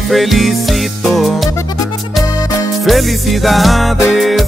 felicito. Felicidades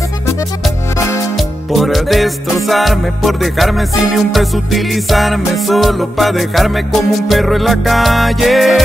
por destrozarme, por dejarme sin ni un peso utilizarme, solo para dejarme como un perro en la calle,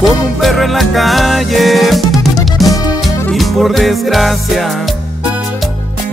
como un perro en la calle. Y por desgracia,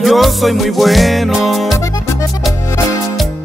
yo soy muy bueno.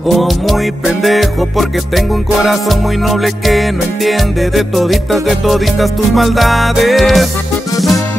O muy pendejo porque tengo un corazón muy noble que no entiende de toditas, de toditas tus maldades,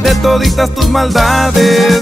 de toditas tus maldades.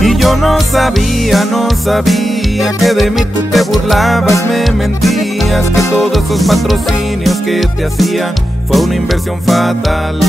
Y yo no sabía, no sabía que de mí tú te burlabas, me mentías, que todos esos patrocinios que te hacía fue una inversión fatal.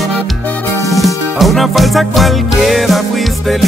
A una falsa cualquiera fuiste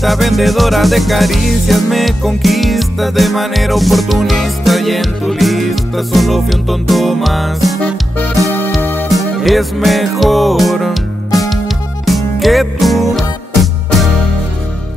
lista, vendedora de caricias, me conquistas de manera oportunista y en tu lista solo fui un tonto más. Es mejor que tú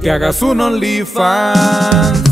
que hagas un OnlyFans.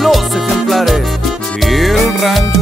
Los ejemplares. Y el rancho.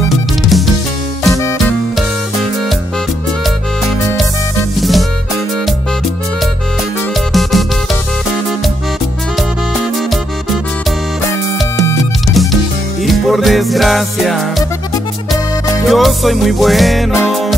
Desgracia, yo soy muy bueno.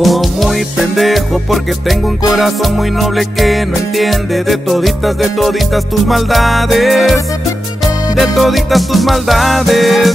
O muy pendejo porque tengo un corazón muy noble que no entiende de toditas, de toditas tus maldades de toditas tus maldades.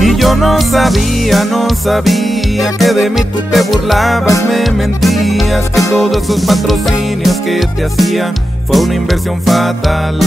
Y yo no sabía, no sabía que de mí tú te burlabas, me mentías, que todos esos patrocinios que te hacía fue una inversión fatal.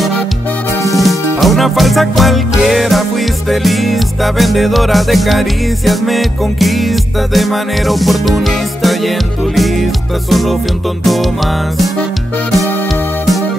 A una falsa cualquiera fuiste lista, vendedora de caricias, me conquistas de manera oportunista y en tu lista solo fui un tonto más.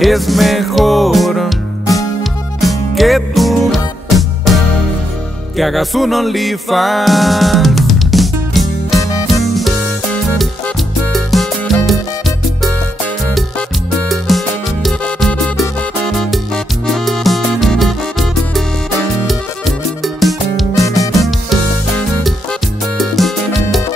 Es mejor que tú que hagas un OnlyFans.